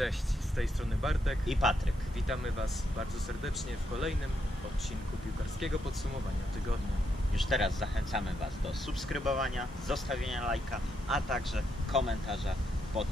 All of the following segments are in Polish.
Cześć, z tej strony Bartek. i Patryk. Witamy Was bardzo serdecznie w kolejnym odcinku piłkarskiego podsumowania tygodnia. Już teraz zachęcamy Was do subskrybowania, zostawienia lajka, a także komentarza pod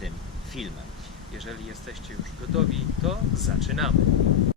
tym filmem. Jeżeli jesteście już gotowi, to zaczynamy.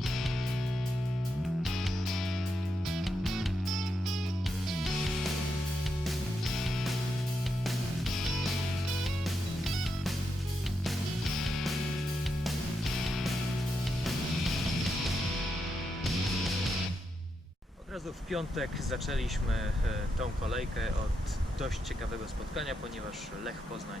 Piątek zaczęliśmy e, tą kolejkę od dość ciekawego spotkania, ponieważ Lech Poznań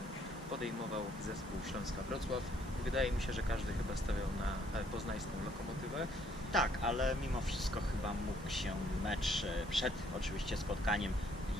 podejmował zespół Śląska Wrocław. Wydaje mi się, że każdy chyba stawiał na e, poznańską lokomotywę. Tak, ale mimo wszystko chyba mógł się mecz e, przed oczywiście spotkaniem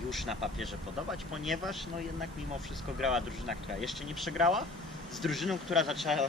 już na papierze podobać, ponieważ no jednak mimo wszystko grała drużyna, która jeszcze nie przegrała, z drużyną, która zaczęła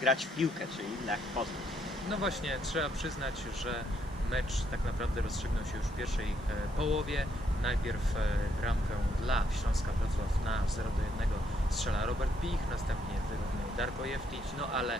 grać w piłkę, czyli Lech Poznań. No właśnie, trzeba przyznać, że mecz tak naprawdę rozstrzygnął się już w pierwszej e, połowie. Najpierw e, bramkę dla Śląska Wrocław na 0 do 1 strzela Robert Pich, następnie wyrównał Darko Jeftić, no ale e,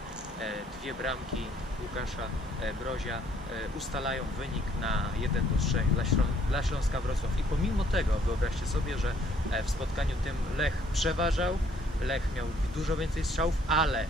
dwie bramki Łukasza Brozia ustalają wynik na 1 do 3 dla, Ślą- dla Śląska Wrocław. I pomimo tego wyobraźcie sobie, że w spotkaniu tym Lech przeważał, Lech miał dużo więcej strzałów, ale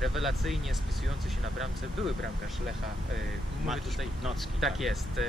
rewelacyjnie spisujący się na bramce były bramkarz Lecha. E, Matusz tutaj, Kutnocki. tak jest. e,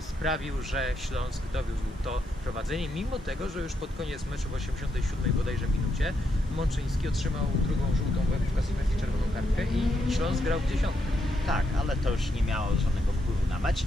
Sprawił, że Śląsk dowiózł to prowadzenie, mimo tego, że już pod koniec meczu w 87 bodajże minucie Mączyński otrzymał drugą żółtą w klasyfikacji czerwoną kartkę i Śląsk grał w dziesiątkę. Tak, ale to już nie miało żadnego wpływu na mecz.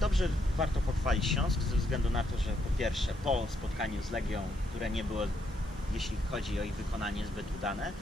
Dobrze warto pochwalić Śląsk ze względu na to, że po pierwsze po spotkaniu z Legią, które nie było, jeśli chodzi o ich wykonanie, zbyt udane,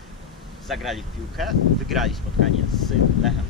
zagrali w piłkę, wygrali spotkanie z Lechem.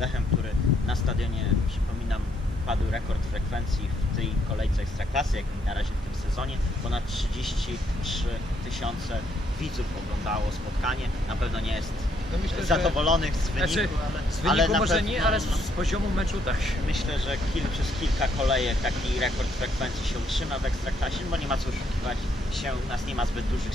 Lechem, który na stadionie, przypominam, padł rekord frekwencji w tej kolejce Ekstraklasy, jak na razie w tym sezonie. Ponad 33 tysiące widzów oglądało spotkanie. Na pewno nie jest No myślę, zadowolonych z wyniku, Znaczy, ale, z wyniku ale może pewno, nie, ale z, no, z poziomu meczu tak. Myślę, że kil, przez kilka kolejek taki rekord frekwencji się utrzyma w Ekstraklasie, bo nie ma co oszukiwać się, u nas nie ma zbyt dużych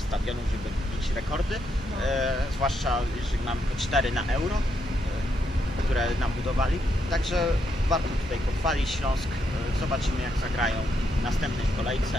stadionów, żeby bić rekordy, e, zwłaszcza jeżeli mamy po 4 na euro, e, które nam budowali. Także warto tutaj pochwalić Śląsk, e, zobaczymy jak zagrają w następnej kolejce,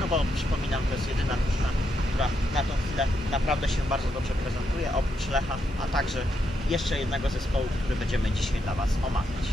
no bo przypominam, to jest jedyna drużyna, która na tą chwilę naprawdę się bardzo dobrze prezentuje, oprócz Lecha, a także jeszcze jednego zespołu, który będziemy dzisiaj dla Was omawiać.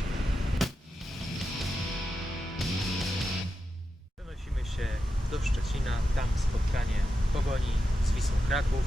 Przenosimy się do Szczecina, tam spotkanie Pogoni z Wisłą Kraków.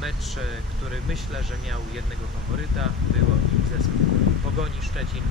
Mecz, e, który myślę, że miał jednego faworyta, było nim zespół Pogoni Szczecin.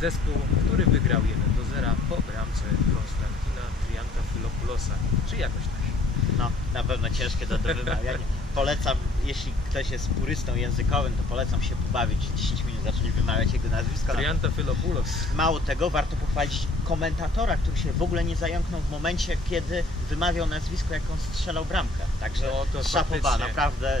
Zespół, który wygrał 1 do 0 po bramce Konstantina Trianta Filopulosa, czy jakoś tak. No, na pewno ciężkie do, do wymawiania. Polecam, jeśli ktoś jest purystą językowym, to polecam się pobawić 10 minut, zacząć wymawiać jego nazwisko. Trianta Filopoulos. Mało tego, warto pochwalić komentatora, który się w ogóle nie zająknął w momencie, kiedy wymawiał nazwisko, jak on strzelał bramkę. Także No, szapowa, naprawdę.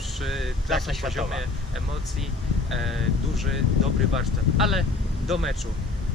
przy Klasa światowa. poziomie emocji e, duży, dobry warsztat. Ale do meczu.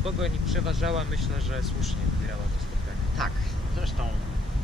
Pogoń przeważała, myślę, że słusznie wygrała to spotkanie. Tak, zresztą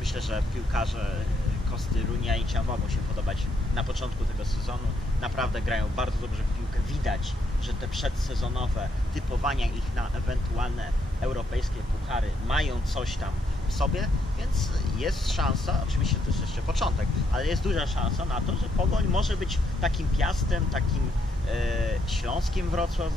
myślę, że piłkarze Kosty Runia i Cia mogą się podobać na początku tego sezonu. Naprawdę grają bardzo dobrze w piłkę. Widać, że te przedsezonowe typowania ich na ewentualne europejskie puchary mają coś tam w sobie, więc jest szansa, oczywiście to jest jeszcze początek, ale jest duża szansa na to, że Pogoń może być takim Piastem, takim e, Śląskiem Wrocław z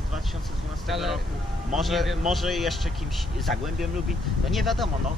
2012 Ale roku, może, może jeszcze kimś Zagłębiem lubi, no nie wiadomo, no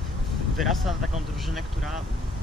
wyrasta na taką drużynę, która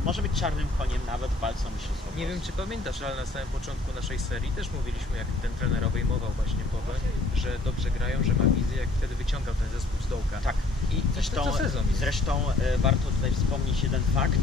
może być czarnym koniem nawet w walce o mistrzostwo Nie wiem, czy pamiętasz, ale na samym początku naszej serii też mówiliśmy, jak ten trener obejmował właśnie Pogoń, że dobrze grają, że ma wizję, jak wtedy wyciągał ten zespół z dołka. Tak, I zresztą, to sezon jest. zresztą e, warto tutaj wspomnieć jeden fakt,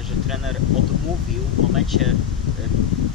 e, że trener odmówił w momencie, e,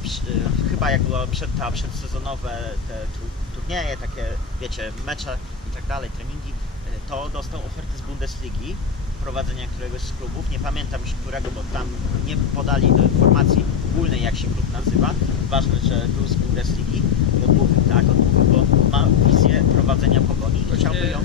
przy- e, chyba jak było przed, ta przedsezonowe te tu- turnieje, takie wiecie, mecze i tak dalej, treningi, e, to dostał ofertę z Bundesligi, prowadzenia któregoś z klubów, nie pamiętam już którego, bo tam nie podali informacji ogólnej jak się klub nazywa, ważne, że był z Bundesligi i odmówił, tak, odmówił, bo ma wizję prowadzenia pogoni i chciałby ją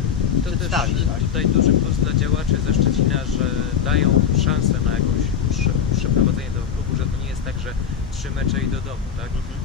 to też przedstawić. Tak? tutaj duży plus dla działaczy ze Szczecina, że dają szansę na jakąś dłuższe, dłuższe prowadzenie tego klubu, że to nie jest tak, że trzy mecze i do domu, tak? Mhm.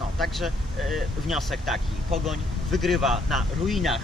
No, także e, wniosek taki. Pogoń wygrywa na ruinach,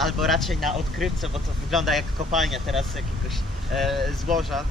albo raczej na odkrywce, bo to wygląda jak kopalnia teraz jakiegoś e, złoża.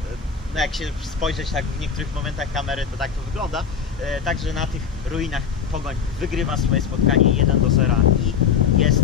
No jak się spojrzeć tak w niektórych momentach kamery, to tak to wygląda. E, także na tych ruinach Pogoń wygrywa swoje spotkanie 1 do 0 i jest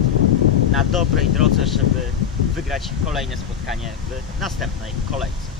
na dobrej drodze, żeby wygrać kolejne spotkanie w następnej kolejce.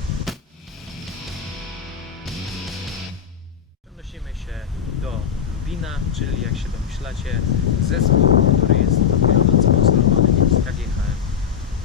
Się do Lubina, czyli jak się domyślacie, zespół, który jest dopiero sponsorowany przez KGHM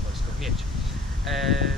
Polską Miedź. E,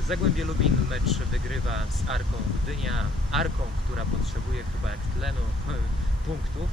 Zagłębie Lubin mecz wygrywa z Arką Gdynia. Arką, która potrzebuje chyba jak tlenu punktów.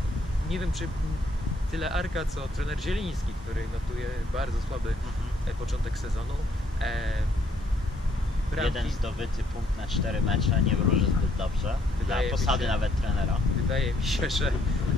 Nie wiem czy tyle Arka, co trener Zieliński, który notuje bardzo słaby e, początek sezonu. E, bramki- Jeden zdobyty punkt na cztery mecze nie wróży zbyt dobrze. Wydaje Dla posady się. nawet trenera. Wydaje mi się, że,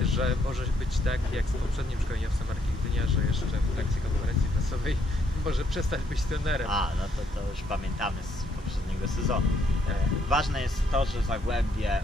że może być tak jak z poprzednim szkoleniowcem Marki Gdynia, że jeszcze w trakcie konferencji prasowej może przestać być trenerem. A, no to, to już pamiętamy z poprzedniego sezonu. E, ważne jest to, że Zagłębie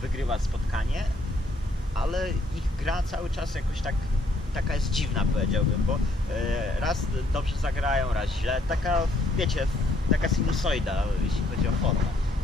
wygrywa spotkanie, ale ich gra cały czas jakoś tak taka jest dziwna powiedziałbym, bo e, raz dobrze zagrają, raz źle. Taka, wiecie, taka sinusoida, jeśli chodzi o formę.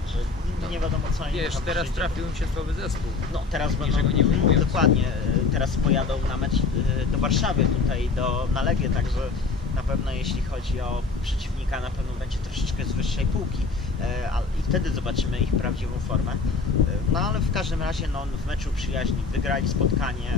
Że No, nie wiadomo co oni Wiesz, tam teraz przyjdzie. trafił im się słaby zespół. No teraz będą, Niczego nie ujmując. dokładnie, e, teraz pojadą na mecz e, do Warszawy, tutaj do, na Legię, także na pewno jeśli chodzi o przeciwnika, na pewno będzie troszeczkę z wyższej półki e, i wtedy zobaczymy ich prawdziwą formę. E, No ale w każdym razie no, w meczu przyjaźni wygrali spotkanie,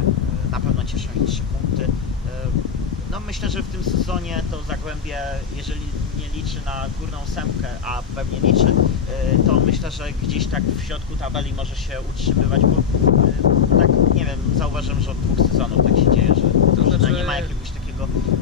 e, na pewno cieszą ich trzy punkty. No myślę, że w tym sezonie to Zagłębie, jeżeli nie liczy na górną ósemkę, a pewnie liczy, to myślę, że gdzieś tak w środku tabeli może się utrzymywać, bo tak nie wiem, zauważyłem, że od dwóch sezonów tak się dzieje, że drużyna znaczy- nie ma jakiegoś takiego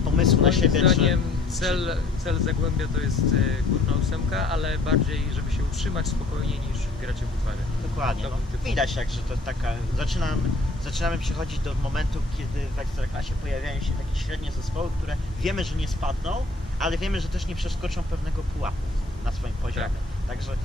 pomysłu na siebie, zdaniem czy, cel, cel Zagłębia to jest e, górna ósemka, ale bardziej, żeby się utrzymać spokojnie niż grać o bufary. Dokładnie. No, widać tak, że to taka. Zaczynam, zaczynamy przechodzić do momentu, kiedy w Ekstraklasie pojawiają się takie średnie zespoły, które wiemy, że nie spadną, ale wiemy, że też nie przeskoczą pewnego pułapu na swoim poziomie. Także y,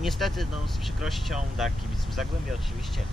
niestety no, z przykrością dla kibiców Zagłębia oczywiście y,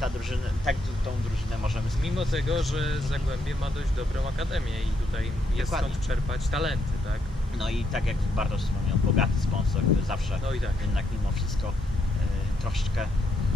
ta drużyna, tak tą drużynę możemy z Mimo tego, że Zagłębie ma dość dobrą akademię i tutaj jest Dokładnie. skąd czerpać talenty, tak? No i tak jak Bartosz wspomniał, bogaty sponsor, który zawsze No i tak. jednak mimo wszystko y, troszeczkę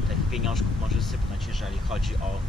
tych pieniążków może sypnąć, jeżeli chodzi o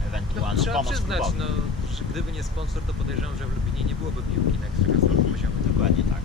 No, ewentualną trzeba pomoc przyznać, no, że gdyby nie sponsor, to podejrzewam, że w Lubinie nie byłoby piłki na ekstraklasowym poziomie. Dokładnie tak.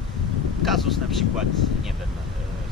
Kazus na przykład, nie wiem, e,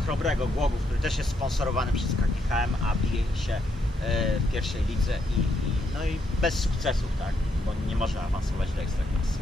Chrobrego Głogów, który też jest sponsorowany przez KGHM, a bije się e, w pierwszej lidze i, i, no i bez sukcesów, tak, bo nie może awansować do Ekstraklasy.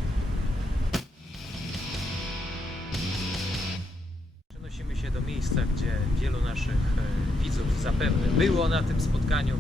Przenosimy się do miejsca, gdzie wielu naszych e, widzów zapewne było na tym spotkaniu.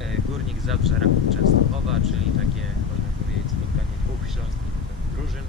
E, Górnik Zabrze Raków Częstochowa, czyli takie, można powiedzieć, spotkanie dwóch śląskich drużyn.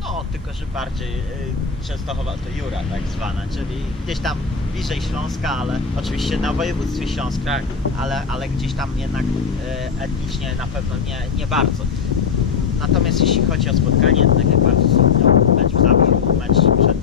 No, tylko że bardziej y, Częstochowa to Jura tak zwana, czyli gdzieś tam bliżej Śląska, ale oczywiście na województwie śląskim, Tak, ale, ale gdzieś tam jednak e, etnicznie na pewno nie, nie bardzo. Natomiast jeśli chodzi o spotkanie, tak jak bardzo wspomniał, mecz w Zabrzu, mecz przed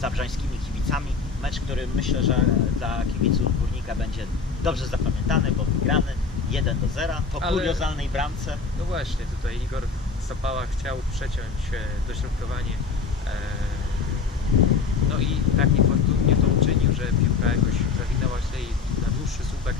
zabrzańskimi kibicami, mecz, który myślę, że dla kibiców Górnika będzie dobrze zapamiętany, bo wygrany 1 do 0 po Ale- kuriozalnej bramce. no właśnie, tutaj Igor Sapała chciał przeciąć e, dośrodkowanie. e, No i tak niefortunnie to uczynił, że piłka jakoś zawinęła się i na dłuższy słupek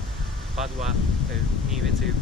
wpadła e, mniej więcej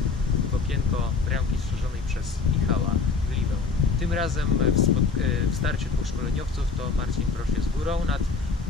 w okienko bramki strzeżonej przez Michała Gliwę. Tym razem w, w starciu dwóch szkoleniowców to Marcin Brosz jest górą nad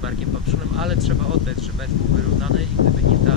Markiem Paprzunem, ale trzeba oddać, że mecz był wyrównany i gdyby nie, ta,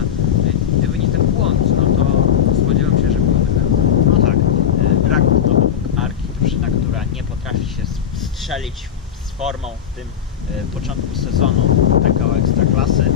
gdyby nie ten błąd, no to spodziewam się, że byłoby tak. No tak, e, Raków to obok Arki drużyna, która nie potrafi się strzelić z formą w tym e, początku sezonu takiego ekstraklasy. E,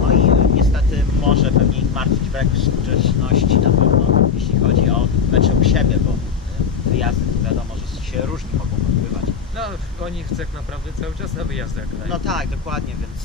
No i niestety może pewnie ich martwić brak skuteczności na pewno, jeśli chodzi o mecze u siebie, bo e, wyjazdy wiadomo, że się różnie mogą odbywać. No, oni chcą tak naprawdę cały czas na wyjazdach grają. No tak, dokładnie, więc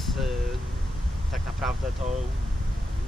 tak naprawdę to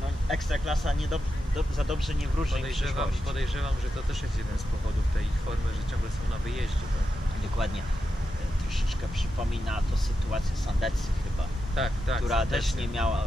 no, ekstraklasa nie do, do, za dobrze nie wróży Podejrzewam, podejrzewam, że to też jest jeden z powodów tej formy, że ciągle są na wyjeździe. Tak? Dokładnie. E, Troszeczkę przypomina to sytuację Sandecy chyba, Tak, tak. która też serdecznie. nie miała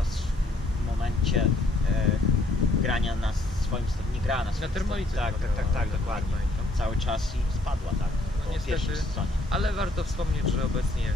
w momencie e, grania na swoim sto- nie grała na swoim termolicy sto- Tak, tak, tak, tak, ile dokładnie. Cały czas i spadła, tak. No Po niestety. pierwszej stronie. Ale warto wspomnieć, że obecnie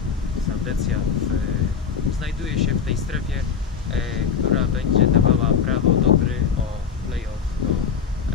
Sandecja w, znajduje się w tej strefie, e, która będzie dawała prawo do gry o playoff do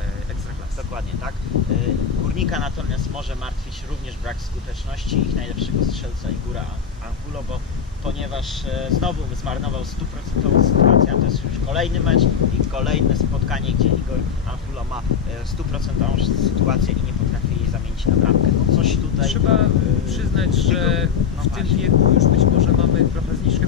e, Ekstraklasy. Dokładnie, tak. Y, Górnika natomiast może martwić również brak skuteczności ich najlepszego strzelca Igora Angulo, bo ponieważ e, znowu zmarnował stuprocentową sytuację, a to jest już kolejny mecz i kolejne spotkanie, gdzie Igor Angulo ma e, stuprocentową sytuację i nie potrafi jej zamienić na bramkę. No coś tutaj... Trzeba e, przyznać, że no w tym wieku już być może mamy trochę zniżkę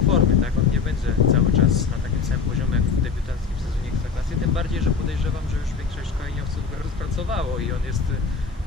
formy, tak? On nie będzie cały czas na takim samym poziomie jak w debiutanckim sezonie Ekstraklasy, tym bardziej, że podejrzewam, że już rozpracowało i on jest,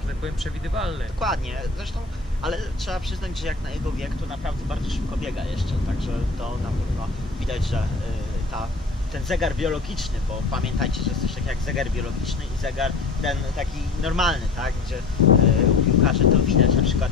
że tak powiem, przewidywalny. Dokładnie, zresztą, ale trzeba przyznać, że jak na jego wiek to naprawdę bardzo szybko biega jeszcze, także to na pewno widać, że y, ta, ten zegar biologiczny, bo pamiętajcie, że jest coś takiego jak zegar biologiczny i zegar ten taki normalny, tak, gdzie y, u piłkarzy to widać, na przykład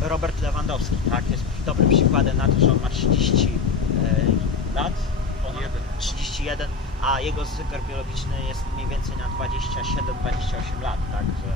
Robert Lewandowski, tak, jest dobrym przykładem na to, że on ma 30 y, lat, ponad Jeden. 31, a jego zegar biologiczny jest mniej więcej na 27-28 lat, tak, że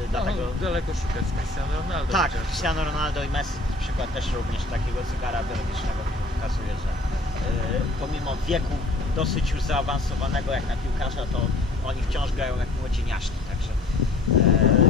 y, y, dlatego... No, daleko szukać Cristiano Ronaldo. Tak, chociaż. Cristiano Ronaldo i Messi przykład też również takiego zegara biologicznego który pokazuje, że y, pomimo wieku dosyć już zaawansowanego jak na piłkarza, to oni wciąż grają jak młodzieniaszki, także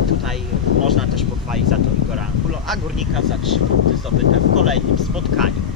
y, tutaj można też pochwalić za to Igora Angulo, a Górnika za trzy punkty zdobyte w kolejnym spotkaniu.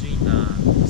Na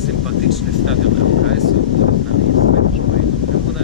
sympatyczny stadion ŁKS-u, który znany jest tutaj proszę Państwa trybunę.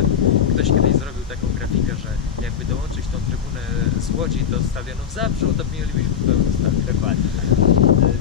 Ktoś kiedyś zrobił taką grafikę, że jakby dołączyć tą trybunę z Łodzi do stadionu w Zabrzu, to mielibyśmy pełny stadion. Dokładnie.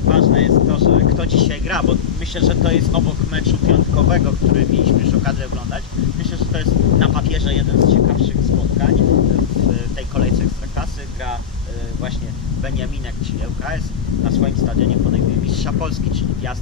Y, Ważne jest to, że kto dzisiaj gra, bo myślę, że to jest obok meczu piątkowego, który mieliśmy już okazję oglądać. Myślę, że to jest na papierze jeden z ciekawszych spotkań w tej kolejce Ekstraklasy. Gra y, właśnie Beniaminek, czyli ŁKS, na swoim stadionie podejmuje mistrza Polski, czyli Piast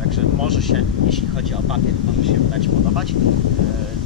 Także może się, jeśli chodzi o papier, może się mecz podobać. Y,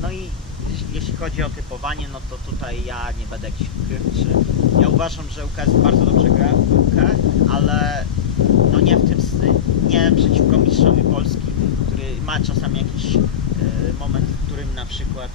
No i jeśli- chodzi o typowanie, no to tutaj ja nie będę jakiś ukryć. Ja uważam, że ŁKS bardzo dobrze gra w piłkę, ale no nie w tym stylu, nie przeciwko mistrzowi Polski, który ma czasami jakiś e, moment, w którym na przykład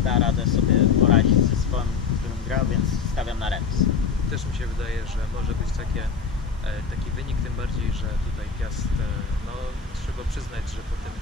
e, da radę sobie poradzić z zespołem, w którym gra, więc stawiam na remis. Też mi się wydaje, że może być takie, e, taki wynik, tym bardziej, że tutaj Piast, e, no trzeba przyznać, że po tym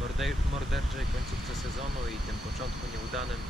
morder, morderczej końcówce sezonu i tym początku nieudanym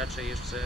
raczej jeszcze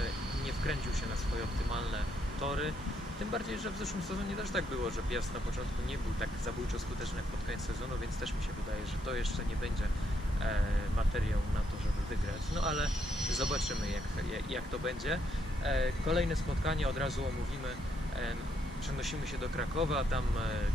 nie wkręcił się na swoje optymalne tory. Tym bardziej, że w zeszłym sezonie też tak było, że Piast na początku nie był tak zabójczo skuteczny jak pod koniec sezonu, więc też mi się wydaje, że to jeszcze nie będzie e, materiał na to, żeby wygrać. No ale zobaczymy jak, jak, to będzie. E, kolejne spotkanie od razu omówimy. E, przenosimy się do Krakowa. Tam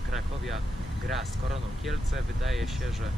Krakowia gra z Koroną Kielce. Wydaje się, że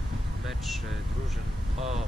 mecz drużyn o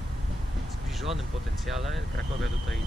zbliżonym potencjale. Krakowia tutaj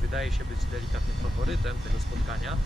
wydaje się być delikatnym faworytem tego spotkania.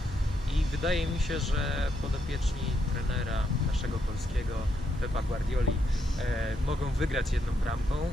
I wydaje mi się, że podopieczni trenera naszego polskiego Pepa Guardioli e, mogą wygrać jedną bramką.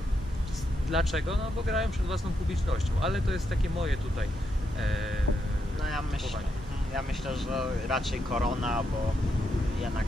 Dlaczego? No bo grają przed własną publicznością, ale to jest takie moje tutaj e, No ja myślę, ja myślę, że raczej Korona, bo jednak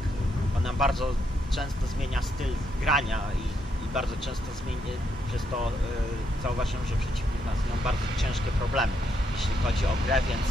ona bardzo często zmienia styl grania i bardzo często zmienia, przez to y, zauważyłem, że przeciwnik ma z nią bardzo ciężkie problemy, jeśli chodzi o grę, więc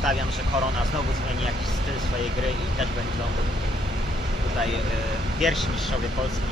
stawiam, że Korona znowu zmieni jakiś styl swojej gry i też będą tutaj y, pierwsi mistrzowie Polski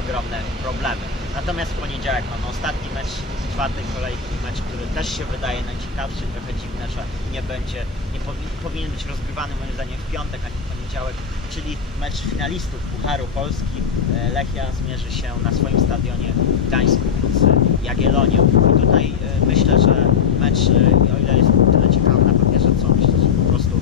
ogromne problemy. Natomiast w poniedziałek mamy ostatni mecz z czwartej kolejki, mecz, który też się wydaje najciekawszy, trochę dziwne, że nie będzie, nie powi- powinien być rozgrywany moim zdaniem w piątek, a nie w poniedziałek, czyli mecz finalistów Pucharu Polski. E, Lechia zmierzy się na swoim stadionie w Gdańsku z Jagiellonią. I tutaj e, myślę, że mecz, e, o ile jest tyle ciekawy na papierze, co myślę, że po prostu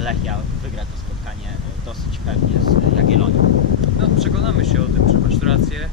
Lechia wygra to spotkanie dosyć pewnie z Jagiellonią. No przekonamy się o tym, że masz rację,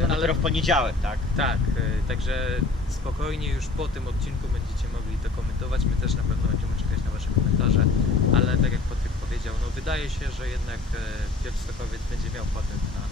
No ale dopiero w poniedziałek, tak? tak, także spokojnie już po tym odcinku będziecie mogli to komentować. My też na pewno będziemy czekać na Wasze komentarze, ale tak jak powiedział, no wydaje się, że jednak e, Piotr Stokowiec będzie miał patent na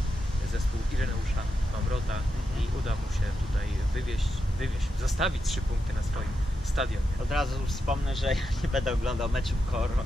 zespół Ireneusza Mamrota i uda mu się tutaj wywieźć, wywieźć, zostawić trzy punkty na swoim stadionie. Od razu wspomnę, że ja nie będę oglądał meczu Kor-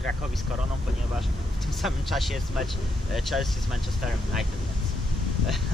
Krakowi z Koroną, ponieważ w tym samym czasie jest mecz e, Chelsea z Manchesterem United.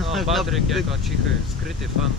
No, no, Patryk by- jako cichy, skryty fan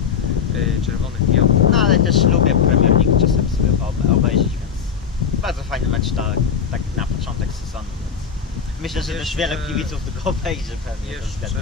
y, Czerwonych Diabłów. No ale też lubię Premier League czasem sobie obe- obejrzeć, bardzo fajny mecz tak, tak na początek sezonu, więc myślę, że też Jeszcze- wiele kibiców go obejrzy pewnie Jeszcze, to.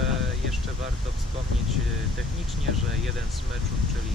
jeszcze warto wspomnieć y, technicznie, że jeden z meczów, czyli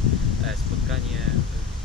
e, spotkanie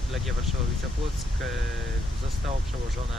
y, Legia Warszawa-Wisła Płock e, zostało przełożone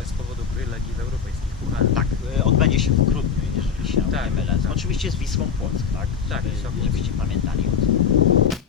e, z powodu gry Legii w europejskich pucharach. Tak, y, odbędzie się w grudniu, jeżeli się Tak, nie mylę. tak. Oczywiście z Wisłą Płock, tak? Tak, Żeby-. Żebyście pamiętali o tym.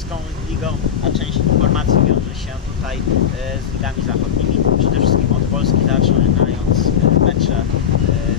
Polską ligą, a część informacji wiąże się tutaj e, z ligami zachodnimi. Przede wszystkim od Polski zaczynając e, mecze e,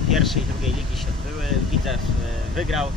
pierwszej i drugiej ligi się odbyły. Widzew wygrał.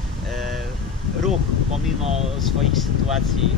Ruch pomimo swoich sytuacji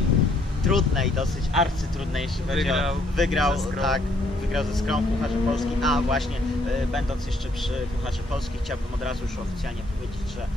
trudnej, dosyć arcytrudnej, jeśli chodzi Wygrał o... Wygrał, tak, wygrał ze Skrą Pucharze Polski, a właśnie będąc jeszcze przy Pucharze Polski chciałbym od razu już oficjalnie powiedzieć, że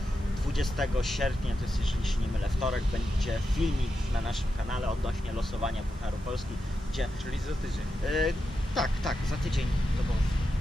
20 sierpnia, to jest jeżeli się nie mylę wtorek, będzie filmik na naszym kanale odnośnie losowania Pucharu Polski, gdzie Czyli za tydzień. e, tak, tak, za tydzień, to, bo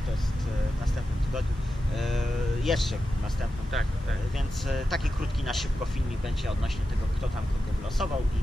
to jest e, w następnym tygodniu, e, jeszcze następnym Tak, tak. E, Więc taki krótki na szybko filmik będzie odnośnie tego, kto tam kogo wylosował i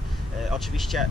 oczywiście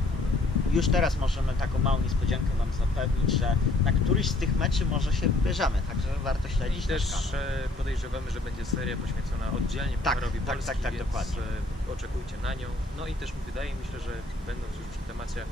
już teraz możemy taką małą niespodziankę Wam zapewnić, że na któryś z tych meczy może się wybierzemy, także warto I śledzić nasz też kanał. e, podejrzewamy, że będzie seria poświęcona oddzielnie Tak, Pucharowi tak, Polski, tak, tak, więc dokładnie. e, oczekujcie na nią. No i też wydaje mi się, że będąc już przy temacie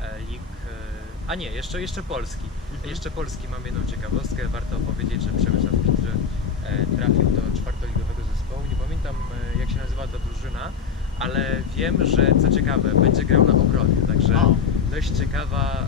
e, lig, e, a nie, jeszcze, jeszcze Polski. Mhm. Jeszcze Polski mam jedną ciekawostkę. Warto powiedzieć, że Przemysław Pidrze e, trafił do czwartoligowego zespołu. Nie pamiętam e, jak się nazywa ta drużyna, ale wiem, że co ciekawe, będzie grał na obronie, także O. dość ciekawa,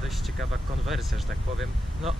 e, dość ciekawa konwersja, że tak powiem. No, e,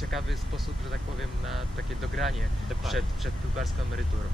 ciekawy sposób, że tak powiem, na takie dogranie Dokładnie. przed, przed piłkarską emeryturą.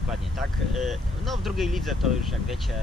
Dokładnie tak. E, No w drugiej lidze to już jak wiecie,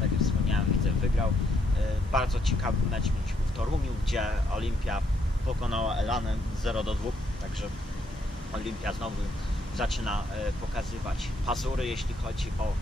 tak jak wspomniałem, widzę wygrał. E, Bardzo ciekawy mecz mieliśmy w Torumiu, gdzie Olimpia pokonała Elanę 0 do 2, także Olimpia znowu zaczyna e, pokazywać pazury, jeśli chodzi o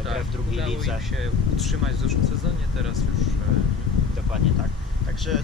e, grę w drugiej Tak, udało lidze. im się utrzymać w zeszłym sezonie, teraz już e, Dokładnie tak. Także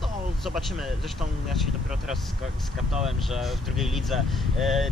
no, zobaczymy. Zresztą ja się dopiero teraz ska- skapnąłem, że w drugiej lidze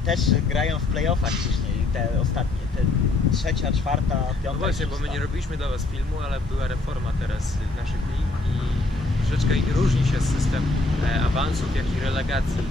też grają w playoffach później. Te ostatnie, te trzecia, czwarta, piąta. No właśnie, bo my nie robiliśmy dla Was filmu, ale była reforma teraz naszych lig i troszeczkę różni się system e, awansów, jak i relegacji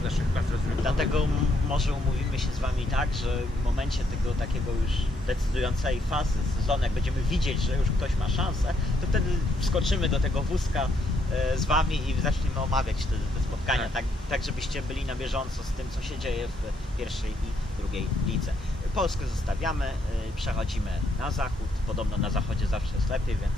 z naszych klas rozgrywkowych. Dlatego może umówimy się z Wami tak, że w momencie tego takiego już decydującej fazy sezonu, jak będziemy widzieć, że już ktoś ma szansę, to wtedy wskoczymy do tego wózka e, z Wami i zaczniemy omawiać te, te spotkania, Tak. tak. Tak, żebyście byli na bieżąco z tym, co się dzieje w pierwszej i drugiej lidze. Polskę zostawiamy, e, przechodzimy na zachód. Podobno na zachodzie zawsze jest lepiej, więc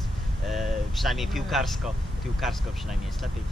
e, przynajmniej piłkarsko, piłkarsko przynajmniej jest lepiej.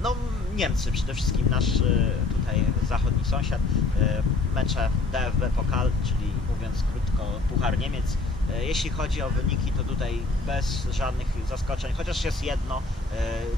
No Niemcy przede wszystkim, nasz e, tutaj zachodni sąsiad, e, mecze DFB Pokal, czyli mówiąc krótko Puchar Niemiec. E, Jeśli chodzi o wyniki, to tutaj bez żadnych zaskoczeń, chociaż jest jedno,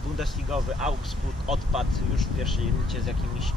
Bundesligowy Augsburg odpadł już w pierwszej rundzie z jakimiś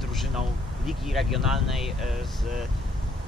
drużyną Ligi Regionalnej z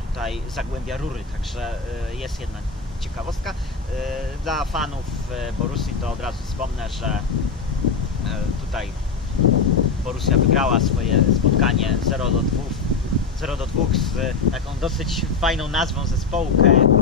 tutaj Zagłębia Rury, także jest jedna ciekawostka. Dla fanów Borussii to od razu wspomnę, że tutaj Borussia wygrała swoje spotkanie 0 do 2, 0 do 2 z e, taką dosyć fajną nazwą zespołu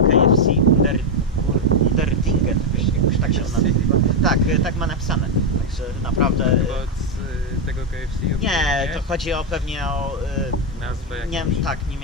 KFC Under, Underdingen, jakoś, jakoś tak się nazywa. Tak, e, tak ma napisane. Także naprawdę. e, e, tego KFC. Nie, to chodzi o pewnie o e, Nazwę jakąś. nie, tak, niemiecką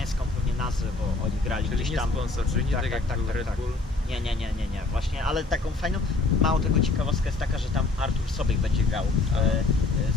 nazwę, bo oni grali Czyli gdzieś nie tam. sponsor, czyli nie Tak, tak, tak, jak tak, był tak, Red tak. Bull. Nie, nie, nie, nie, nie, właśnie, ale taką fajną, mało tego ciekawostka jest taka, że tam Artur Sobiek będzie grał, e,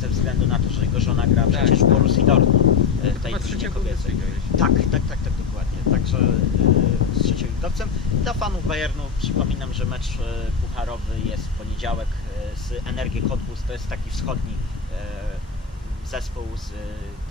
ze względu na to, że jego żona gra Tak. przecież w Borussii Dortmund, e, w tej drużynie kobiecej. Tak, tak, tak, tak, dokładnie, także e, z trzecioligowcem. Dla fanów Bayernu przypominam, że mecz e, pucharowy jest w poniedziałek e, z Energię Cottbus, to jest taki wschodni e, zespół z, e,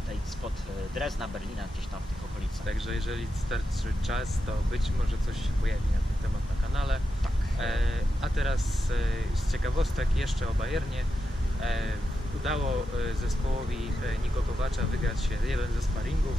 tutaj spod e, Drezna, Berlina, gdzieś tam w tych. Także jeżeli starczy czas, to być może coś się pojawi na ten temat na kanale. Tak. E, a teraz e, z ciekawostek jeszcze o Bayernie. E, udało e, zespołowi e, Niko Kowacza wygrać się jeden ze sparingów.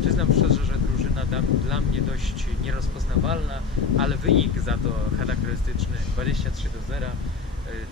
Przyznam szczerze, że drużyna dla mnie dość nierozpoznawalna, ale wynik za to charakterystyczny 23 do 0. E,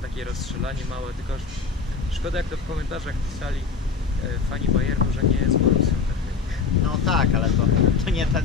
takie rozstrzelanie małe, tylko szkoda jak to w komentarzach pisali fani Bayernu, że nie z Borussią. No tak, ale to, to nie, ten,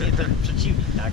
nie ten przeciwnik, tak?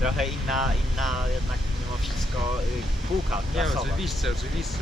Trochę inna, inna jednak mimo wszystko y, półka Nie, klasowa. oczywiście, oczywiście.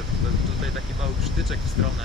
Tutaj taki mały przytyczek w stronę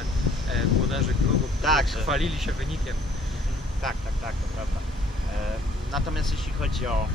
e, włodarzy klubu, którzy Tak, że- chwalili się wynikiem. Tak, tak, tak, to prawda. E, natomiast jeśli chodzi o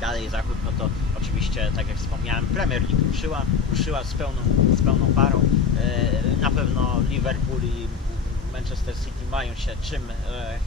dalej zachód, no to oczywiście, tak jak wspomniałem, Premier League ruszyła, ruszyła z pełną, z pełną parą. E, na pewno Liverpool i Manchester City mają się czym e,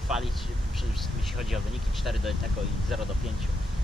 chwalić, przede wszystkim jeśli chodzi o wyniki 4 do 1 i 0 do 5.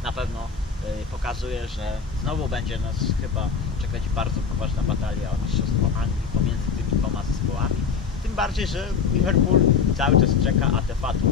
Na pewno e, pokazuje, że znowu będzie nas chyba czekać bardzo poważna batalia o Mistrzostwo Anglii pomiędzy tymi dwoma zespołami. Tym bardziej, że Liverpool cały czas czeka, a te fatu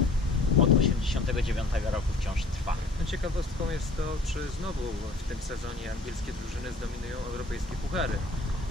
od 89 roku wciąż trwa. No, ciekawostką jest to, czy znowu w tym sezonie angielskie drużyny zdominują europejskie puchary.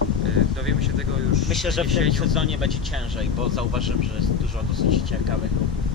E, dowiemy się tego już Myślę, że w tym jesienią. sezonie będzie ciężej, bo zauważyłem, że jest dużo dosyć ciekawych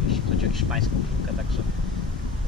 jeśli chodzi o hiszpańską piłkę, także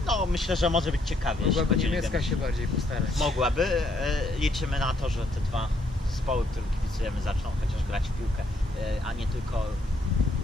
no myślę, że może być ciekawie, jeśli Mogłaby chodzi o Ligę niemiecka się bardziej postarać. Mogłaby. E, Liczymy na to, że te dwa zespoły, którym kibicujemy, zaczną chociaż grać w piłkę, e, a nie tylko,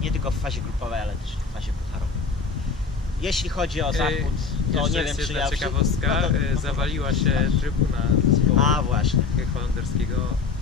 nie tylko w fazie grupowej, ale też w fazie pucharowej. Jeśli chodzi o zachód, to nie wiem, czy ja... ciekawostka. No to- e, no to- zawaliła się trybuna zespołu A właśnie. holenderskiego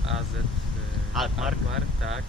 AZ e, Alkmaar. tak.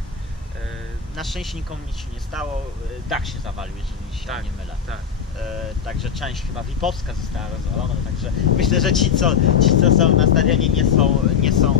E, Na szczęście nikomu nic się nie stało. E, Dach się zawalił, jeżeli się Tak. nie mylę. tak. E, Także część chyba Wipowska została rozwalona, także myślę, że ci co, ci, co są na stadionie nie są, nie są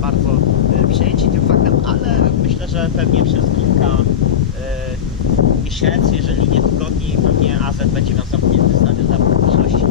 bardzo przejęci tym faktem, ale myślę, że pewnie przez kilka e, miesięcy, jeżeli nie tygodni, pewnie AZ będzie miał zamknięty stadion dla publiczności.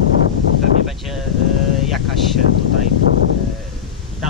Pewnie będzie e, jakaś e, tutaj e,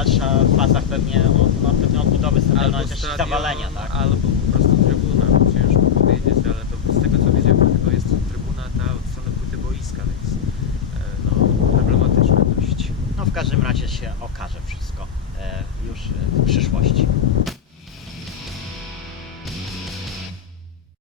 faza pewnie, od, no, pewnie odbudowy stadionu, ale też zawalenia, tak? albo po prostu trybuna, ciężko powiedzieć, ale to z tego co wiedziałem, to jest trybuna ta od strony płyty boiska, więc e, no, problematyczne dość. No w każdym razie się okaże wszystko e, już w przyszłości.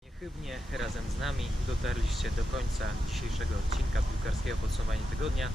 Niechybnie razem z nami dotarliście do końca dzisiejszego odcinka piłkarskiego podsumowania tygodnia.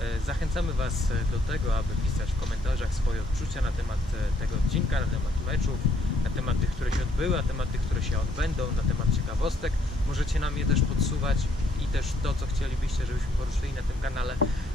E, Zachęcamy Was e, do tego, aby pisać w komentarzach swoje odczucia na temat e, tego odcinka, na temat meczów, na temat tych, które się odbyły, na temat tych, które się odbędą, na temat ciekawostek. Możecie nam je też podsuwać i też to, co chcielibyście, żebyśmy poruszyli na tym kanale.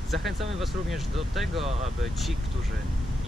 Zachęcamy Was również do tego, aby ci, którzy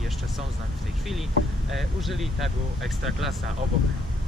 jeszcze są z nami w tej chwili, użyli tagu Ekstraklasa obok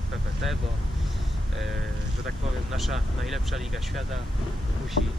PPT, bo że tak powiem, nasza najlepsza liga świata musi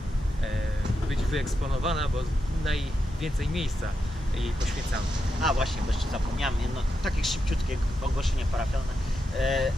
być wyeksponowana, bo najwięcej miejsca jej poświęcamy. A właśnie, bo jeszcze zapomniałem, jedno takie szybciutkie ogłoszenie parafialne. E,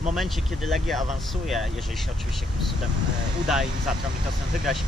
w momencie, kiedy Legia awansuje, jeżeli się oczywiście jakimś cudem e, uda im za Atromitosem wygrać e,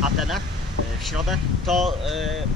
w Atenach e, w środę, to e,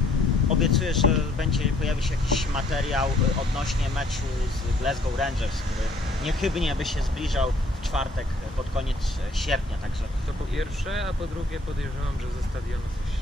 obiecuję, że będzie pojawi się jakiś materiał e, odnośnie meczu z Glasgow Rangers, który niechybnie by się zbliżał w czwartek e, pod koniec e, sierpnia, także To po pierwsze, a po drugie podejrzewam, że ze stadionu coś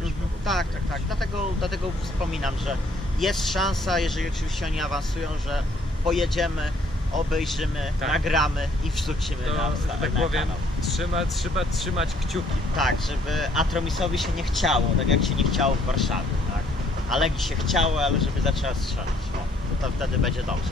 Mhm. Tak, tak, tak. pojawić. Dlatego, dlatego wspominam, że jest szansa, jeżeli oczywiście oni awansują, że pojedziemy, obejrzymy, Tak. nagramy i wrzucimy To, na, że tak na powiem, kanał. trzyma, trzeba trzymać kciuki. Tak, żeby Atromisowi się nie chciało, tak jak się nie chciało w Warszawie, tak? A Legii się chciało, ale żeby zaczęła strzelać. O, to, to wtedy będzie dobrze.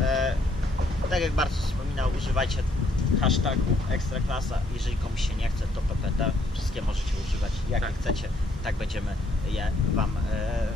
E, tak jak bardzo wspominał, używajcie hashtagu Ekstraklasa. Jeżeli komuś się nie chce, to PPT. Wszystkie możecie używać, jakie Tak. chcecie. Tak będziemy je Wam e,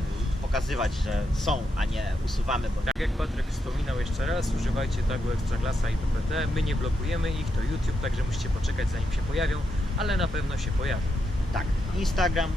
pokazywać, że są, a nie usuwamy, bo Tak jak Patryk wspominał jeszcze raz, używajcie tagu Ekstraklasa i PPT. My nie blokujemy ich, to YouTube, także musicie poczekać zanim się pojawią, ale na pewno się pojawią. Tak, Instagram,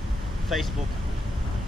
Facebook,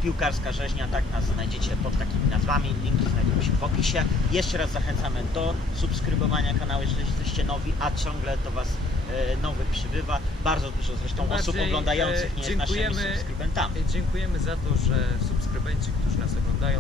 Piłkarska Rzeźnia, tak nas znajdziecie pod takimi nazwami, linki znajdują się w opisie. Jeszcze raz zachęcamy do subskrybowania kanału, jeżeli jesteście nowi, a ciągle do Was e, nowych przybywa. Bardzo dużo zresztą osób oglądających e, nie jest naszymi subskrybentami. Dziękujemy za to, że subskrybenci, którzy nas oglądają,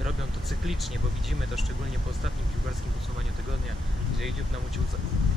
e, robią to cyklicznie, bo widzimy to szczególnie po ostatnim piłkarskim podsumowaniu tygodnia, gdzie YouTube nam uciął,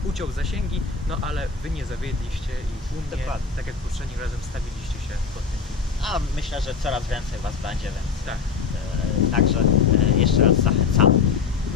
uciął zasięgi, no ale Wy nie zawiedliście i u mnie, Dokładnie. tak jak poprzednim razem, stawiliście się pod tym filmem. a myślę, że coraz więcej Was będzie, więc Tak. e, także e, jeszcze raz zachęcam.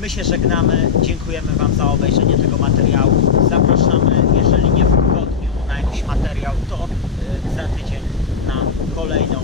My się żegnamy, dziękujemy Wam za obejrzenie tego materiału. Zapraszamy, jeżeli nie w tygodniu na jakiś materiał, to e, za tydzień kolejną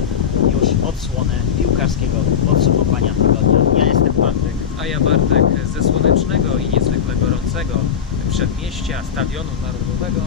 już odsłonę piłkarskiego podsumowania tygodnia. Ja jestem Patryk. A ja Bartek ze słonecznego i niezwykle gorącego przedmieścia Stadionu Narodowego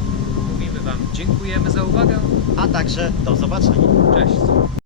mówimy Wam dziękujemy za uwagę. a także do zobaczenia. Cześć.